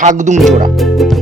শাকদুম জোড়া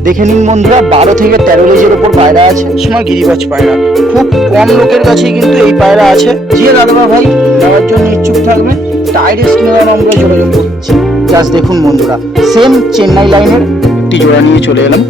দেখে নিন বন্ধুরা, বারো থেকে তেরো লেজের ওপর পায়রা আছে, সময় গিরিবাজ পায়রা। খুব কম লোকের কাছেই কিন্তু এই পায়রা আছে। যে দাদা ভাই নেওয়ার জন্য ইচ্ছুক থাকবে ডাইরেক্ট স্ক্রিনের নম্বরে যোগাযোগ করছি। জাস্ট দেখুন বন্ধুরা সেম চেন্নাই লাইনের একটি জোড়া নিয়ে চলে এলাম।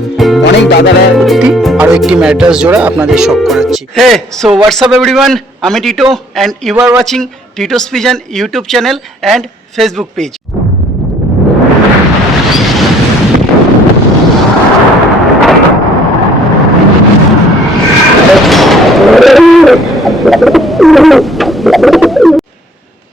অনেক দাদারা ভর্তি আরও একটি ম্যাড্রাস জোড়া আপনাদের শখ করাচ্ছি। Hey so what's up everyone আমি Tito and you are watching Tito's pigeon YouTube channel and Facebook page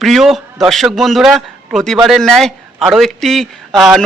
প্রিয় দর্শক বন্ধুরা প্রতিবারের ন্যায় আরও একটি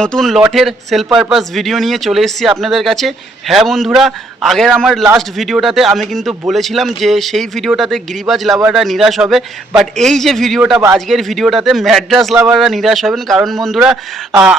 নতুন লটের সেল পারপাস ভিডিও নিয়ে চলে এসেছি আপনাদের কাছে। হ্যাঁ বন্ধুরা আগের আমার লাস্ট ভিডিওটাতে আমি কিন্তু বলেছিলাম যে সেই ভিডিওটাতে গিরিবাজ লাভাররা নিরাশ হবে বাট এই যে ভিডিওটা বা আজকের ভিডিওটাতে ম্যাড্রাস লাভাররা নিরাশ হবেন কারণ বন্ধুরা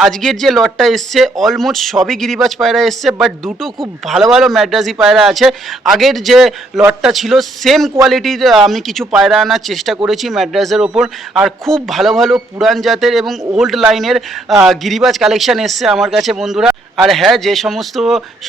আজকের যে লটটা এসছে অলমোস্ট সবই গিরিবাজ পায়রা এসছে বাট দুটো খুব ভালো ভালো ম্যাড্রাসি পায়রা আছে। আগের যে লটটা ছিল সেম কোয়ালিটির আমি কিছু পায়রা আনার চেষ্টা করেছি ম্যাড্রাসের ওপর আর খুব ভালো ভালো পুরান জাতের এবং ওল্ড লাইনের আহ, গিরিবাজ কালেকশান এসছে আমার কাছে, বন্ধুরা। আর হ্যাঁ যে সমস্ত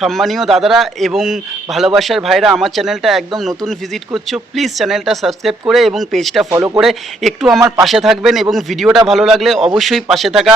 সম্মানীয় দাদারা এবং ভালোবাসার ভাইরা আমার চ্যানেলটা একদম নতুন ভিজিট করছ প্লিজ চ্যানেলটা সাবস্ক্রাইব করে এবং পেজটা ফলো করে একটু আমার পাশে থাকবেন এবং ভিডিওটা ভালো লাগলে অবশ্যই পাশে থাকা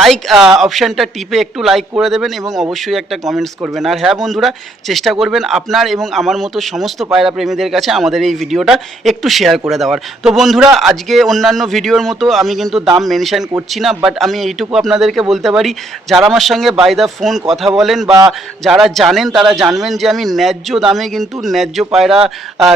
লাইক অপশানটা টিপে একটু লাইক করে দেবেন এবং অবশ্যই একটা কমেন্টস করবেন। আর হ্যাঁ বন্ধুরা, চেষ্টা করবেন আপনার এবং আমার মতো সমস্ত পায়রা প্রেমীদের কাছে আমাদের এই ভিডিওটা একটু শেয়ার করে দেওয়ার। তো বন্ধুরা, আজকে অন্যান্য ভিডিওর মতো আমি কিন্তু দাম মেনশান করছি না বাট আমি এইটুকু আপনাদেরকে বলতে পারি, যারা আমার সঙ্গে বাই দা ফোন কথা বলেন বা যারা জানেন তারা জানবেন যে আমি ন্যায্য দামে কিন্তু ন্যায্য পায়রা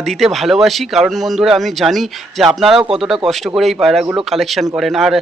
দিতে ভালোবাসি। কারণ বন্ধুরা, আমি জানি যে আপনারাও কতটা কষ্ট করে এই পায়রাগুলো কালেকশন করেন। আর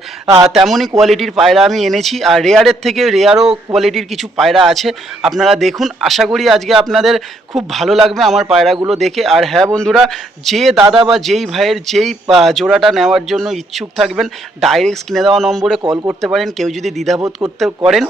তেমনই কোয়ালিটির পায়রা আমি এনেছি। আর রেয়ারের থেকে রেয়ারও কোয়ালিটির কিছু পায়রা আছে। আপনারা দেখুন, আশা করি আজকে আপনাদের খুব ভালো লাগবে আমার পায়রাগুলো দেখে। আর হ্যাঁ বন্ধুরা, যে দাদা বা যেই ভাইয়ের যেই জোড়াটা নেওয়ার জন্য ইচ্ছুক থাকবেন ডাইরেক্ট স্ক্রিনে দেওয়া নম্বরে কল করতে পারেন। কেউ যদি দ্বিধাবোধ করতে করেন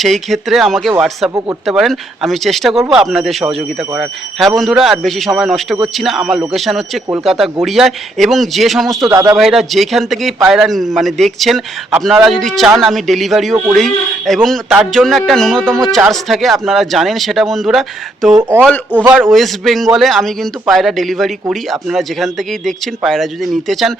সেই ক্ষেত্রে আমাকে হোয়াটসঅ্যাপও করতে পারেন, আমি চেষ্টা করব আপনাদের সহযোগিতা করার। হ্যাঁ বন্ধুরা, আর বেশি সময় নষ্ট করছি না, আমার লোকেশান হচ্ছে কলকাতা গড়িয়ায় এবং যে সমস্ত দাদা ভাইরা যেখান থেকেই পায়রা মানে দেখছেন, আপনারা যদি চান আমি ডেলিভারিও করেই এবং তার জন্য একটা ন্যূনতম চার্জ থাকে, আপনারা জানেন সেটা বন্ধুরা। তো অল ওভার ওয়েস্ট বেঙ্গলে আমি কিন্তু পায়রা ডেলিভারি করি, আপনারা যেখান থেকেই দেখছেন, পায়রা যদি নিতে চান,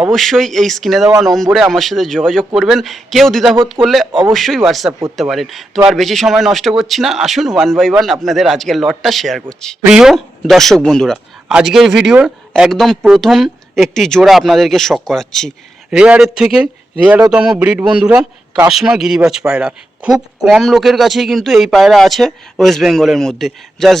অবশ্যই এই স্ক্রিনে দেওয়া নম্বরে আমার সাথে যোগাযোগ করবেন, কেউ দ্বিধাবোধ করলে অবশ্যই হোয়াটসঅ্যাপ করতে পারেন। তো আর বেশি সময় নষ্ট করছি না। আসুন ওয়ান বাই ওয়ান আপনাদের আজকের লটটা শেয়ার করছি। প্রিয় দর্শক বন্ধুরা, আজকের ভিডিওর একদম প্রথম একটি জোড়া আপনাদেরকে শখ করাচ্ছি। রেয়ারের থেকে রেয়ারতম ব্রিড বন্ধুরা, কাশমা গিরিবাজ পায়রা। খুব কম লোকের কাছেই কিন্তু এই পায়রা আছে ওয়েস্ট বেঙ্গলের মধ্যে। জাস্ট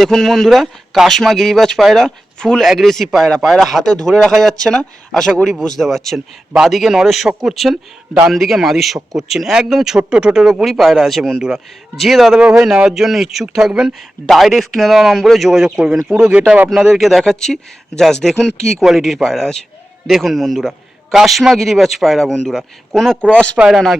দেখুন বন্ধুরা, কাশমা গিরিবাজ পায়রা ফুল অ্যাগ্রেসিভ পায়রা। পায়রা হাতে ধরে রাখা যাচ্ছে না, আশা করি বুঝতে পারছেন। বাদিকে নরের শখ করছেন ডান দিকে মাদির শখ করছেন। একদম ছোট্ট ঠোঁটের ওপরই পায়রা আছে বন্ধুরা। যে দাদাবা ভাই নেওয়ার জন্য ইচ্ছুক থাকবেন ডাইরেক্ট কিনে দেওয়া নম্বরে যোগাযোগ করবেন। পুরো গেট আপ আপনাদেরকে দেখাচ্ছি। জাস্ট দেখুন কি কোয়ালিটির পায়রা আছে। দেখুন বন্ধুরা। কাশমা গিরিবাজ পায়রা বন্ধুরা। কোনো ক্রস পায়রা না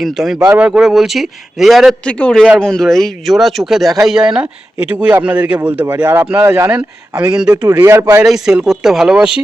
কিন্তু। আমি বারবার করে বলছি, রেয়ারের থেকেও রেয়ার বন্ধুরা, এই জোড়া চোখে দেখাই যায় না, এটুকুই আপনাদেরকে বলতে পারি। আর আপনারা জানেন, আমি কিন্তু একটু রেয়ার পায়রাই সেল করতে ভালোবাসি।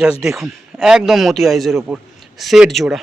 জাস্ট দেখুন, একদম মতি আইজের ওপর সেট জোড়া।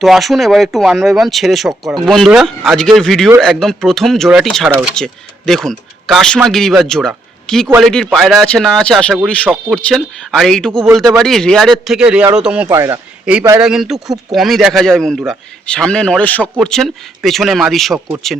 তো আসুন এবার একটু ওয়ান বাই ওয়ান ছেড়ে শখ করা। বন্ধুরা, আজকের ভিডিওর একদম প্রথম জোড়াটি ছাড়া হচ্ছে। দেখুন, কাশমা গিরিবাজ জোড়া। কি কোয়ালিটির পায়রা আছে, না আছে, আশা করি শখ করছেন। আর এইটুকু বলতে পারি রেয়ারের থেকে রেয়ারতম পায়রা। এই পায়রা কিন্তু খুব কমই দেখা যায় বন্ধুরা। সামনে নরের শখ করছেন, পেছনে মাদির শখ করছেন।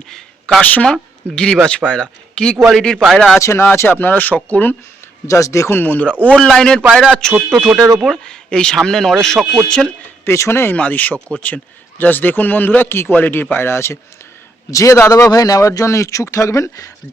কাশমা গিরিবাজ পায়রা। কি কোয়ালিটির পায়রা আছে, না আছে, আপনারা শখ করুন। জাস্ট দেখুন বন্ধুরা ওর লাইনের পায়রা, ছোট্ট ঠোঁটের ওপর। এই সামনে নরের শখ করছেন, পেছনে এই মাদির শখ করছেন। জাস্ট দেখুন বন্ধুরা, কি কোয়ালিটির পায়রা আছে। যে দাদাবা ভাই নেওয়ার জন্য ইচ্ছুক থাকবেন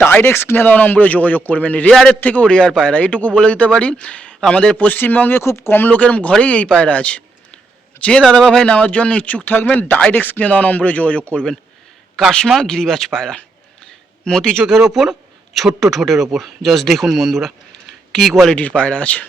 ডাইরেক্ট স্ক্রিনে দেওয়া নম্বরে যোগাযোগ করবেন। রেয়ারের থেকেও রেয়ার পায়রা এইটুকু বলে দিতে পারি, আমাদের পশ্চিমবঙ্গে খুব কম লোকের ঘরেই এই পায়রা আছে। যে দাদাবা ভাই নেওয়ার জন্য ইচ্ছুক থাকবেন ডাইরেক্ট স্ক্রিনে দেওয়া নম্বরে যোগাযোগ করবেন। কাশমা গিরিবাজ পায়রা। মতি চোখের ওপর, ছোট্ট ঠোঁটের ওপর। জাস্ট দেখুন বন্ধুরা, কী কোয়ালিটির পায়রা আছে।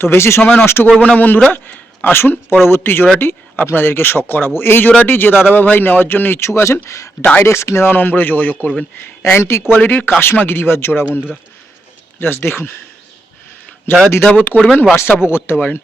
তো বেশি সময় নষ্ট করব না বন্ধুরা আসুন পরবর্তী জোড়াটি আপনাদেরকে শখ করাবো। এই জোড়াটি যে দাদাবা ভাই নেওয়ার জন্য ইচ্ছুক আছেন ডাইরেক্ট স্ক্রিনে দেওয়া নম্বরে যোগাযোগ করবেন। অ্যান্টি কোয়ালিটির কাশমা গিরিবাজ জোড়া বন্ধুরা। জাস্ট দেখুন। যারা দ্বিধাবোধ করবেন হোয়াটসঅ্যাপও করতে পারেন।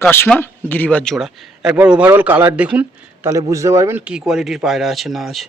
কাশমা গিরিবাজ জোড়া। একবার ওভারঅল কালার দেখুন তাহলে বুঝতে পারবেন কি কোয়ালিটির পায়রা আছে না আছে।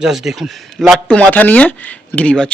জাস্ট দেখুন। লাট্টু মাথা নিয়ে গিরিবাজ।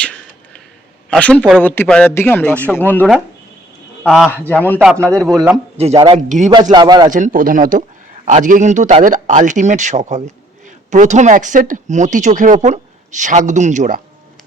আসুন পরবর্তী পায়রার দিকে আমরা দর্শক বন্ধুরা যেমনটা আপনাদের বললাম যে যারা গিরিবাজ লাভার আছেন প্রধানত, আজকে কিন্তু তাদের আলটিমেট শখ হবে। প্রথম এক সেট মতি চোখের ওপর, শাকদুম জোড়া।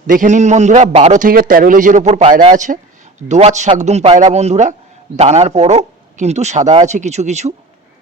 দেখে নিন বন্ধুরা, বারো থেকে তেরো লেজের ওপর পায়রা আছে। দোয়াত শাকদুম পায়রা বন্ধুরা ডানার পরও কিন্তু সাদা আছে কিছু কিছু।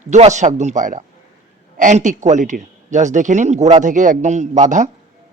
দোয়াত শাকদুম পায়রা অ্যান্টিক কোয়ালিটির জাস্ট দেখে নিন, গোড়া থেকে একদম বাঁধা।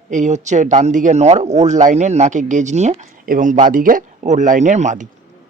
এই হচ্ছে ডান দিকে নর ওল্ড লাইনের নাকে গেজ নিয়ে এবং বাদিকে ওল্ড লাইনের মাদি।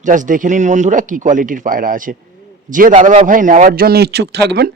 জাস্ট দেখে নিন বন্ধুরা কি কোয়ালিটির পায়রা আছে। যে দাদাবা ভাই নেওয়ার জন্য ইচ্ছুক থাকবেন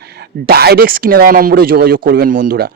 ডাইরেক্ট স্ক্রিনে দেওয়া নম্বরে যোগাযোগ করবেন বন্ধুরা।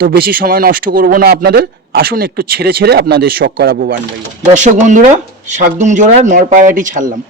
তো বেশি সময় নষ্ট করব না আপনাদের, আসুন একটু ছেড়ে ছেড়ে আপনাদের শখ করাবো বাই ওয়ান। দর্শক বন্ধুরা, শাকদুম জোড়ার নর পায়রাটি ছাড়লাম।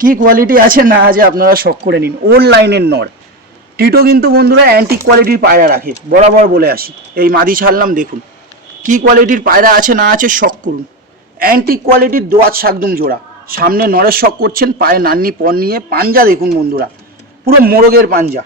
কি কোয়ালিটি আছে না আছে আপনারা শখ করে নিন। ওল্ড লাইনের নর। টিটো কিন্তু বন্ধুরা অ্যান্টিক কোয়ালিটির পায়রা রাখে। বরাবর বলে আসি। এই মাদি ছাড়লাম, দেখুন। কি কোয়ালিটির পায়রা আছে না আছে শখ করুন। অ্যান্টিক কোয়ালিটির দোয়াত শাকদুম জোড়া। সামনে নরের শখ করছেন, পায়ে নান্নি পর নিয়ে। পাঞ্জা দেখুন বন্ধুরা, পুরো মোরগের পাঞ্জা।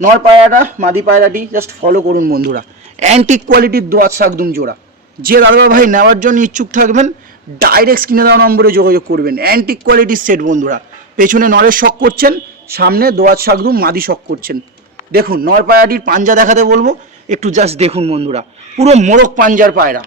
নর পায়রাটা, মাদি পায়রাটি জাস্ট ফলো করুন বন্ধুরা। অ্যান্টিক কোয়ালিটির দোয়াত শাকদুম জোড়া। যে দাদা ভাই নেওয়ার জন্য ইচ্ছুক থাকবেন ডাইরেক্ট স্ক্রিনে দেওয়া নম্বরে যোগাযোগ করবেন। অ্যান্টিক কোয়ালিটির সেট বন্ধুরা। পেছনে নরের শখ করছেন, সামনে দোয়াত শাকদুম মাদি শখ করছেন। দেখুন, নর পায়রাটির পাঞ্জা দেখাতে বলব, একটু জাস্ট দেখুন বন্ধুরা। পুরো মোরগ পাঞ্জার পায়রা।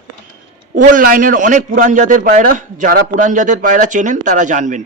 ওল্ড লাইনের অনেক পুরান জাতের পায়রা, যারা পুরান জাতের পায়রা চেনেন, তারা জানবেন।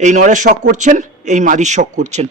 এই নরের শখ করছেন, এই মাদির শখ করছেন।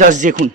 জাস্ট দেখুন।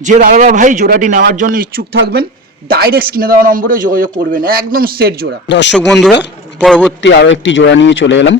যে দাদা ভাই জোড়াটি নেওয়ার জন্য ইচ্ছুক থাকবেন ডাইরেক্ট স্ক্রিনে দেওয়া নম্বরে যোগাযোগ করবেন, একদম সেট জোড়া। দর্শক বন্ধুরা, পরবর্তী আরও একটি জোড়া নিয়ে চলে এলাম।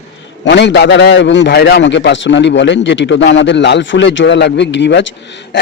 অনেক দাদারা এবং ভাইরা আমাকে পার্সোনালি বলেন যে, টিটোদা, আমাদের লাল ফুলের জোড়া লাগবে, গিরিবাজ,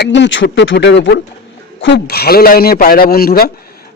একদম ছোট্ট ঠোঁটের ওপর। খুব ভালো লাইনের পায়রা বন্ধুরা।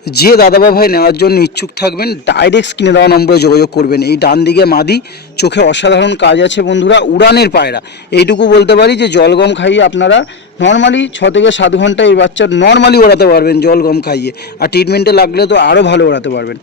যে দাদাবা ভাই নেওয়ার জন্য ইচ্ছুক থাকবেন ডাইরেক্ট স্ক্রিনে দেওয়া নম্বরে যোগাযোগ করবেন। এই ডান দিকে মাদি, চোখে অসাধারণ কাজ আছে বন্ধুরা, উড়ানের পায়রা। এইটুকু বলতে পারি যে জল গম খাইয়ে আপনারা নর্মালি ছ থেকে সাত ঘণ্টা এই বাচ্চা নর্মালি ওড়াতে পারবেন জল গম খাইয়ে। আর ট্রিটমেন্টে লাগলে তো আরও ভালো ওড়াতে পারবেন।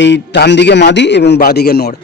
এই ডান দিকে মাদি এবং বাঁ দিকে নর।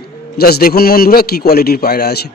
জাস্ট দেখুন বন্ধুরা কি কোয়ালিটির পায়রা আছে।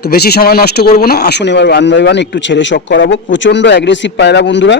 তো বেশি সময় নষ্ট করব না, আসুন এবার ওয়ান বাই ওয়ান একটু ছেড়ে শখ করাবো। প্রচণ্ড অ্যাগ্রেসিভ পায়রা বন্ধুরা,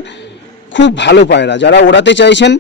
খুব ভালো পায়রা। যারা ওড়াতে চাইছেন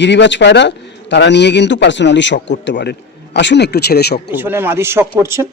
গিরিবাজ পায়রা, তারা নিয়ে কিন্তু পার্সোনালি শখ করতে পারেন। আসুন একটু ছেড়ে শখ পিছনে মাদির শখ করছেন,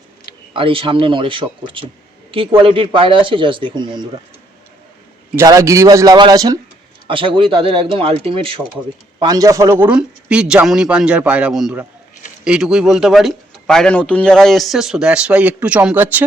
আর এই সামনে নরের শখ করছেন। কি কোয়ালিটির পায়রা আছে? জাস্ট দেখুন বন্ধুরা। যারা গিরিবাজ লাভার আছেন, আশা করি তাদের একদম আলটিমেট শখ হবে। পাঞ্জা ফলো করুন পিচ জামুনি পাঞ্জার পায়রা বন্ধুরা। এইটুকুই বলতে পারি। পায়রা নতুন জায়গায় এসছে সো দ্যাটস ওয়াই একটু চমকাচ্ছে।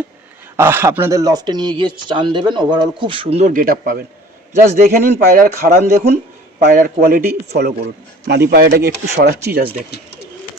আপনাদের লফটে নিয়ে গিয়ে চান দেবেন। ওভারঅল খুব সুন্দর গেট আপ পাবেন। জাস্ট দেখে নিন পায়রার খারান দেখুন। পায়রার কোয়ালিটি ফলো করুন। মাদি পায়রাটাকে একটু সরাচ্ছি জাস্ট দেখুন।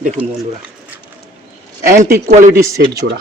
দেখুন বন্ধুরা। অ্যান্টিক কোয়ালিটির সেট জোড়া।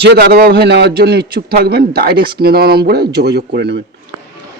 যে দাদাবাবু ভাই নেওয়ার জন্য ইচ্ছুক থাকবেন ডাইরেক্ট স্ক্রিনে দেওয়া নম্বরে যোগাযোগ করে নেবেন।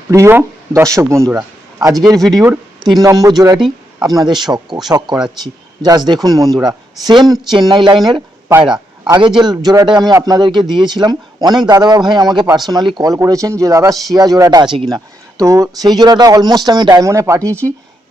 প্রিয় দর্শক বন্ধুরা, আজকের ভিডিওর তিন নম্বর জোড়াটি আপনাদের শখ শখ করাচ্ছি। জাস্ট দেখুন বন্ধুরা সেম চেন্নাই লাইনের পায়রা। আগে যে জোড়াটা আমি আপনাদেরকে দিয়েছিলাম, অনেক দাদাবা ভাই আমাকে পার্সোনালি কল করেছেন যে, দাদা শিয়া জোড়াটা আছে কিনা? তো সেই জোড়াটা অলমোস্ট আমি ডায়মন্ডে পাঠিয়েছি।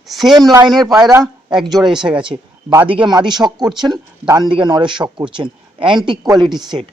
সেম লাইনের পায়রা এক জোড়া এসে গেছে। বাদিকে মাদি শখ করছেন ডান দিকে নরের শখ করছেন। অ্যান্টিক কোয়ালিটির সেট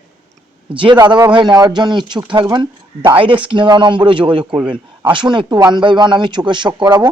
যে দাদাবা ভাই নেওয়ার জন্য ইচ্ছুক থাকবেন ডাইরেক্ট স্ক্রিনে দেওয়া নম্বরে যোগাযোগ করবেন। আসুন একটু ওয়ান বাই ওয়ান আমি চোখের শখ করাবো।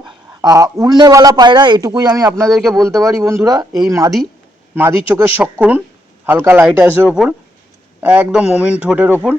উড়নেওয়ালা পায়রা, এটুকুই আমি আপনাদেরকে বলতে পারি বন্ধুরা, এই মাদি। মাদির চোখের শখ করুন, হালকা লাইট অ্যাসের ওপর, একদম মমিন ঠোঁটের ওপর,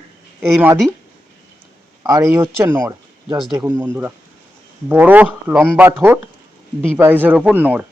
এই মাদি। আর এই হচ্ছে নর। জাস্ট দেখুন বন্ধুরা। বড়, লম্বা ঠোঁট ডিপ আইসের ওপর নড়।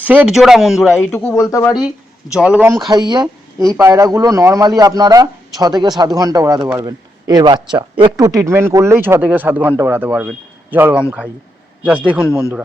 সেট জোড়া বন্ধুরা, এইটুকু বলতে পারি জলগম খাইয়ে এই পায়রাগুলো নর্মালি আপনারা ছ থেকে সাত ঘণ্টা ওড়াতে পারবেন। এর বাচ্চা, একটু ট্রিটমেন্ট করলেই ছ থেকে সাত ঘণ্টা ওড়াতে পারবেন জলগম খাইয়ে। জাস্ট দেখুন বন্ধুরা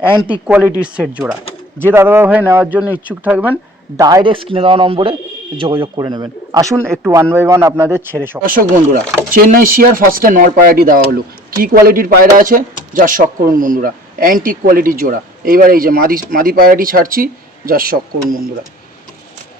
অ্যান্টিক কোয়ালিটির সেট জোড়া। যে দাদাবা ভাই নেওয়ার জন্য ইচ্ছুক থাকবেন ডাইরেক্ট স্ক্রিনে দেওয়া নম্বরে যোগাযোগ করে নেবেন। আসুন একটু ওয়ান বাই ওয়ান আপনাদের ছেড়ে শখ দর্শক বন্ধুরা, চেন্নাই শিয়ার ফার্স্টে নর পায়রাটি দেওয়া হলো। কী কোয়ালিটির পায়রা আছে? যার শখ করুন বন্ধুরা। অ্যান্টিক কোয়ালিটির জোড়া। এইবার এই যে মাদি মাদি পায়রাটি ছাড়ছি যার শখ করুন বন্ধুরা।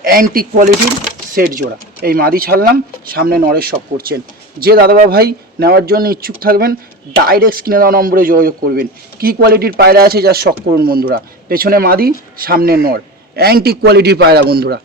অ্যান্টিক কোয়ালিটির সেট জোড়া। এই মাদি ছাড়লাম, সামনে নরের শখ করছেন। যে দাদাবা ভাই নেওয়ার জন্য ইচ্ছুক থাকবেন ডাইরেক্ট স্ক্রিনে দেওয়া নম্বরে যোগাযোগ করবেন। কী কোয়ালিটির পায়রা আছে যার শখ করুন বন্ধুরা। পেছনে মাদি, সামনে নর অ্যান্টিক কোয়ালিটির পায়রা বন্ধুরা।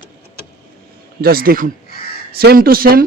জাস্ট দেখুন। সেম টু সেম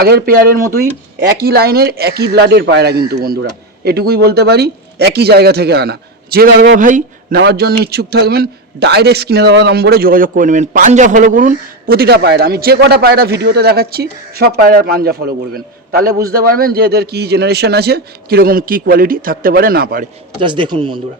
আগের পেয়ারের মতোই একই লাইনের একই ব্লাডের পায়রা কিন্তু বন্ধুরা। এটুকুই বলতে পারি, একই জায়গা থেকে আনা। যে দাদা ভাই নেওয়ার জন্য ইচ্ছুক থাকবেন ডাইরেক্ট স্ক্রিনে দেওয়া নম্বরে যোগাযোগ করে নেবেন। পাঞ্জা ফলো করুন, প্রতিটা পায়রা। আমি যে কটা পায়রা ভিডিওতে দেখাচ্ছি, সব পায়রার পাঞ্জা ফলো করবেন। তাহলে বুঝতে পারবেন যে এদের কী জেনারেশন আছে, কীরকম কী কোয়ালিটি থাকতে পারে, না পারে। জাস্ট দেখুন বন্ধুরা।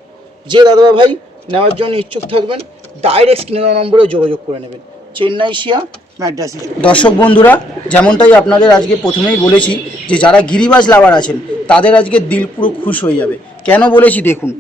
যে দাদা ভাই নেওয়ার জন্য ইচ্ছুক থাকবেন। ডাইরেক্ট স্ক্রিনে নম্বরে যোগাযোগ করে নেবেন। চেন্নাই শিয়া ম্যাড্রাসি দর্শক বন্ধুরা, যেমনটাই আপনাদের আজকে প্রথমেই বলেছি যে যারা গিরিবাজ লাভার আছেন, তাদের আজকে দিল পুরো খুশ হয়ে যাবে। কেন বলেছি দেখুন,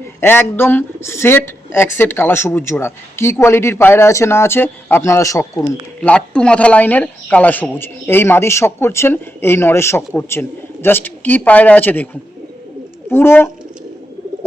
একদম সেট এক সেট কালা সবুজ জোড়া। কী কোয়ালিটির পায়রা আছে, না আছে, আপনারা শখ করুন। লাট্টু মাথা লাইনের কালা সবুজ। এই মাদির শখ করছেন, এই নরের শখ করছেন। জাস্ট কি পায়রা আছে দেখুন। পুরো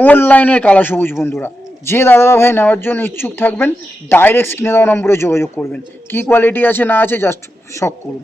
ওল্ড লাইনের কালা সবুজ বন্ধুরা। যে দাদা ভাই নেওয়ার জন্য ইচ্ছুক থাকবেন ডাইরেক্ট স্ক্রিনে দেওয়া নম্বরে যোগাযোগ করবেন। কি কোয়ালিটি আছে, না আছে জাস্ট শখ করুন।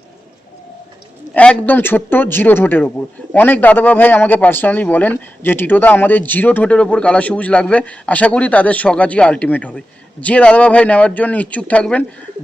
একদম ছোট্ট জিরো ঠোঁটের ওপর। অনেক দাদাবা ভাই আমাকে পার্সোনালি বলেন যে, টিটোদা, আমাদের জিরো ঠোঁটের ওপর কালা সবুজ লাগবে। আশা করি তাদের শখ আজকে আলটিমেট হবে। যে দাদাবা ভাই নেওয়ার জন্য ইচ্ছুক থাকবেন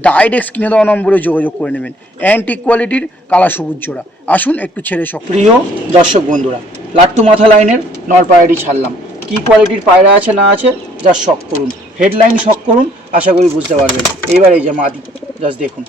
ডাইরেক্ট স্ক্রিনে দেওয়া নম্বরে যোগাযোগ করে নেবেন। অ্যান্টিক কোয়ালিটির কালা সবুজ জোড়া। আসুন, একটু ছেড়ে প্রিয় দর্শক বন্ধুরা, লাট্টু মাথা লাইনের নর ছাড়লাম। কি কোয়ালিটির পায়রা আছে, না আছে যা শখ করুন। হেডলাইন শখ করুন, আশা করি বুঝতে পারবেন। এইবার এই যে মাদি জাস্ট দেখুন।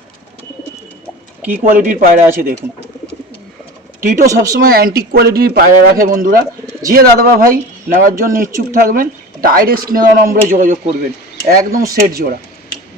কি কোয়ালিটির পায়রা আছে দেখুন। টিটো সবসময় অ্যান্টিক কোয়ালিটির পায়রা রাখে বন্ধুরা। যে দাদাবা ভাই নেওয়ার জন্য ইচ্ছুক থাকবেন ডাইরেক্ট দেওয়া নম্বরে যোগাযোগ করবেন। একদম সেট জোড়া।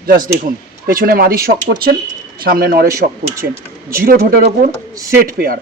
জাস্ট দেখুন। পেছনে মাদির শখ করছেন, সামনে নরের শখ করছেন। জিরো ঠোঁটের ওপর সেট পেয়ার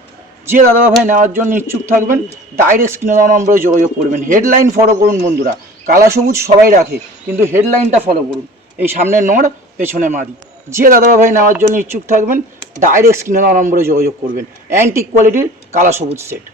যে দাদাবা ভাই নেওয়ার জন্য ইচ্ছুক থাকবেন ডাইরেক্ট স্ক্রিনে দেওয়া নম্বরে যোগাযোগ করবেন। হেডলাইন ফলো করুন বন্ধুরা। কালা সবুজ সবাই রাখে, কিন্তু হেডলাইনটা ফলো করুন। এই সামনে নর পেছনে মাদি। যে দাদাবা ভাই নেওয়ার জন্য ইচ্ছুক থাকবেন ডাইরেক্ট স্ক্রিনে নম্বরে যোগাযোগ করবেন। অ্যান্টিক কোয়ালিটির কালা সবুজ সেট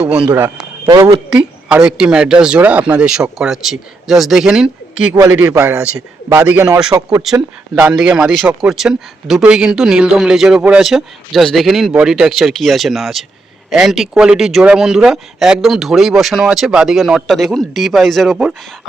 তো বন্ধুরা, পরবর্তী আরও একটি ম্যাড্রাস জোড়া আপনাদের শখ করাচ্ছি। জাস্ট দেখে নিন কী কোয়ালিটির পায়রা আছে। বাদিকে নর শখ করছেন, ডান দিকে মাদি শখ করছেন, দুটোই কিন্তু নীলদম লেজের ওপর আছে। জাস্ট দেখে নিন বডি টেক্সচার কী আছে, না আছে। অ্যান্টিক কোয়ালিটির জোড়া বন্ধুরা, একদম ধরেই বসানো আছে, বাদিকে নটটা দেখুন ডিপ আইজের ওপর,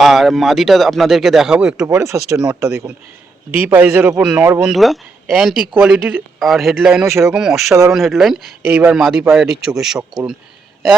আর মাদিটা আপনাদেরকে দেখাবো একটু পরে ফার্স্টের নটটা দেখুন। ডিপ আইজের ওপর নর বন্ধুরা অ্যান্টিক কোয়ালিটির আর হেডলাইনও সেরকম অসাধারণ হেডলাইন এইবার মাদি পায়রাটির চোখের শখ করুন।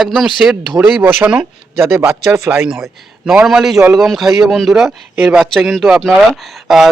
একদম সেট ধরেই বসানো যাতে বাচ্চার ফ্লাইং হয়। নর্মালি জলগম খাইয়ে বন্ধুরা, এর বাচ্চা কিন্তু আপনারা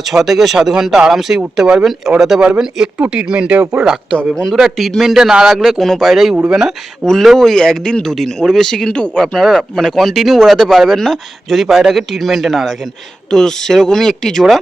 ছ থেকে সাত ঘণ্টা আরামসেই উঠতে পারবেন, ওড়াতে পারবেন, একটু ট্রিটমেন্টের উপরে রাখতে হবে। বন্ধুরা ট্রিটমেন্টে না রাখলে কোনো পায়রাই উড়বে না, উড়লেও ওই একদিন, দুদিন। ওর বেশি কিন্তু আপনারা মানে কন্টিনিউ ওড়াতে পারবেন না যদি পায়রাকে ট্রিটমেন্টে না রাখেন। তো সেরকমই একটি জোড়া।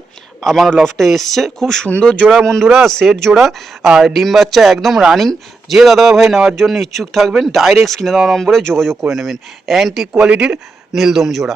আমার লফটে এসছে। খুব সুন্দর জোড়া বন্ধুরা সেট জোড়া। আর ডিম বাচ্চা একদম রানিং যে দাদা ভাই নেওয়ার জন্য ইচ্ছুক থাকবেন ডাইরেক্ট স্ক্রিনে দেওয়া নম্বরে যোগাযোগ করে নেবেন। অ্যান্টিক কোয়ালিটির নীলদম জোড়া।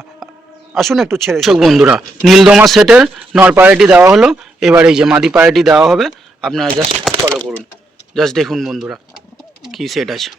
আসুন একটু ছেড়ে চোখ বন্ধুরা, নীলদমা সেটের নর পায়রাটি দেওয়া হলো। এবার এই যে মাদি পায়রাটি দেওয়া হবে, আপনারা জাস্ট ফলো করুন। জাস্ট দেখুন বন্ধুরা, কি সেট আছে।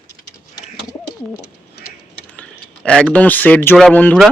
একদম সেট জোড়া বন্ধুরা।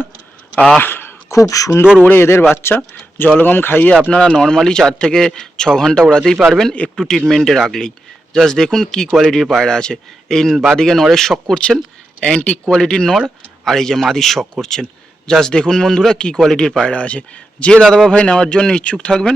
খুব সুন্দর ওড়ে এদের বাচ্চা। জলগম খাইয়ে আপনারা নর্মালি চার থেকে ছ ঘণ্টা ওড়াতেই পারবেন, একটু ট্রিটমেন্টে রাখলেই জাস্ট দেখুন কি কোয়ালিটির পায়রা আছে। এই বাদিকে নরের শখ করছেন অ্যান্টিক কোয়ালিটির নর, আর এই যে মাদির শখ করছেন। জাস্ট দেখুন বন্ধুরা কি কোয়ালিটির পায়রা আছে। যে দাদাবা ভাই নেওয়ার জন্য ইচ্ছুক থাকবেন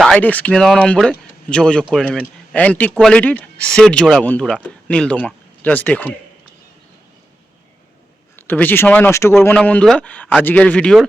ডাইরেক্ট স্ক্রিনে দেওয়া নম্বরে যোগাযোগ করে নেবেন। অ্যান্টিক কোয়ালিটির সেট জোড়া বন্ধুরা, নীলদমা। জাস্ট দেখুন। তো বেশি সময় নষ্ট করব না বন্ধুরা, আজকের ভিডিওর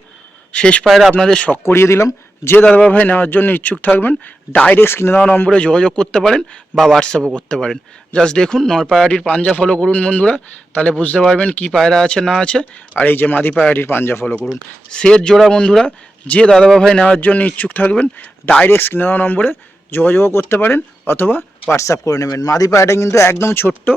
শেষ পায়রা আপনাদের শখ করিয়ে দিলাম। যে দাদা ভাই নেওয়ার জন্য ইচ্ছুক থাকবেন ডাইরেক্ট স্ক্রিনে দেওয়া নম্বরে যোগাযোগ করতে পারেন বা হোয়াটসঅ্যাপও করতে পারেন। জাস্ট দেখুন নরপায়রাটির পাঞ্জা ফলো করুন বন্ধুরা, তাহলে বুঝতে পারবেন কি পায়রা আছে, না আছে, আর এই যে মাদি পায়রাটির পাঞ্জা ফলো করুন। সেট জোড়া বন্ধুরা, যে দাদা ভাই নেওয়ার জন্য ইচ্ছুক থাকবেন ডাইরেক্ট স্ক্রিনে দেওয়া নম্বরে যোগাযোগও করতে পারেন অথবা হোয়াটসঅ্যাপ করে নেবেন। মাদি পায়রাটা কিন্তু একদম ছোট্ট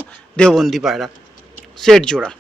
দেওবন্দি পায়রা। সেট জোড়া।